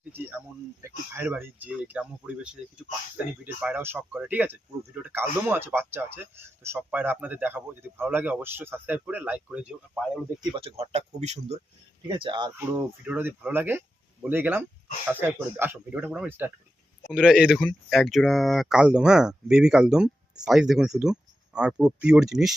এসেছি এমন একটি ভাইয়ের বাড়ি যে গ্রাম্য পরিবেশে কিছু পাকিস্তানি ব্রিডের পায়রাও শখ করে, ঠিক আছে? পুরো ভিডিওটা কালদমও আছে, বাচ্চা আছে। তো সব পায়রা আপনাদের দেখাবো। যদি ভালো লাগে অবশ্যই সাবস্ক্রাইব করে লাইক করে আর পায়রাগুলো দেখতেই পাচ্ছ, ঘরটা খুবই সুন্দর, ঠিক আছে? আর পুরো ভিডিওটা যদি ভালো লাগে, বলেই গেলাম সাবস্ক্রাইব করে। আসো, ভিডিওটা পুরো আমরা স্টার্ট করি। বন্ধুরা, এই দেখুন এক জোড়া কালদম হ্যাঁ? বেবি কালদম সাইজ দেখুন শুধু, আর পুরো পিওর জিনিস।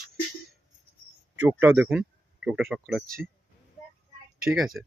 চোখটাও দেখুন, চোখটা শখ করাচ্ছি, ঠিক আছে?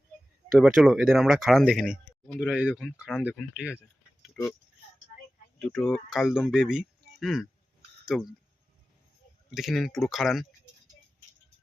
তো এবার চলো, এদের আমরা খাড়ান দেখে নিই। বন্ধুরা, এই দেখুন, খাড়ান দেখুন, ঠিক আছে? দুটো দুটো কালদম বেবি হুম? তো দেখে নিন পুরো খাড়ান।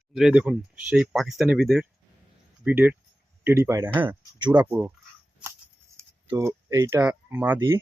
বন্ধুরা দেখুন, সেই পাকিস্তানি বিদের বিডের টেডি পায়রা হ্যাঁ? জোড়া পুরো। তো এইটা মাদি,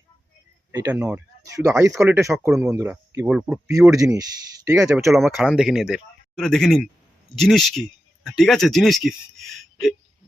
এইটা নর। শুধু আইস কোয়ালিটি শখ করুন বন্ধুরা, কি বলব, পুরো পিওর জিনিস, ঠিক আছে? চলো, আমার খাড়ান দেখে নিই এদের। বন্ধুরা, দেখে নিন, জিনিস কি? ঠিক আছে, জিনিস কি?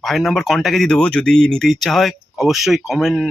ভাইয়ের নাম্বার কন্ট্যাক্টে দিয়ে দেবো, যদি নিতে ইচ্ছা হয়। অবশ্যই কমেন্ট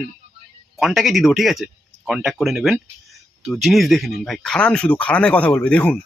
কন্ট্যাক্টে দিয়ে দেবো, ঠিক আছে? কন্ট্যাক্ট করে নেবেন। তো জিনিস দেখে নিন ভাই খাড়ান শুধু খাড়ানে কথা বলবে, দেখুন।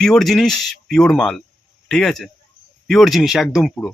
পিওর জিনিস পিওর মাল, ঠিক আছে? পিওর জিনিস, একদম পুরো।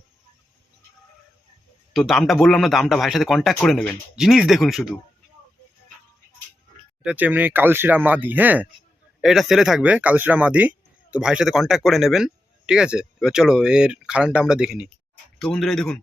তো দামটা বললাম না, দামটা ভাইয়ের সাথে কন্ট্যাক্ট করে নেবেন। জিনিস দেখুন শুধু। এটা হচ্ছে এমনি কালশিরা মাদি হ্যাঁ? এটা সেলে থাকবে, কালশিরা মাদি। তো ভাইয়ের সাথে কন্ট্যাক্ট করে নেবেন, ঠিক আছে? এবার চলো, এর খারানটা আমরা দেখে নিই। তো বন্ধুরা দেখুন,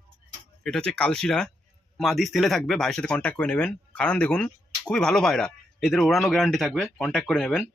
এটা হচ্ছে কালশিরা মাদি তেলে থাকবে, ভাইয়ের সাথে কন্ট্যাক্ট করে নেবেন। কারণ দেখুন, খুবই ভালো ভাইরা। এদের ওড়ানো গ্যারান্টি থাকবে কন্ট্যাক্ট করে নেবেন।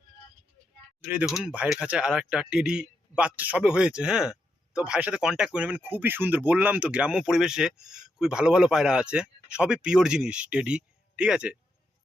এই দেখুন, ভাইয়ের কাছে আর একটা টেডি বাচ্চা সবে হয়েছে হ্যাঁ? তো ভাইয়ের সাথে কন্ট্যাক্ট করে নেবেন, খুবই সুন্দর। বললাম তো, গ্রাম্য পরিবেশে খুবই ভালো ভালো পায়রা আছে। সবই পিওর জিনিস টেডি ঠিক আছে?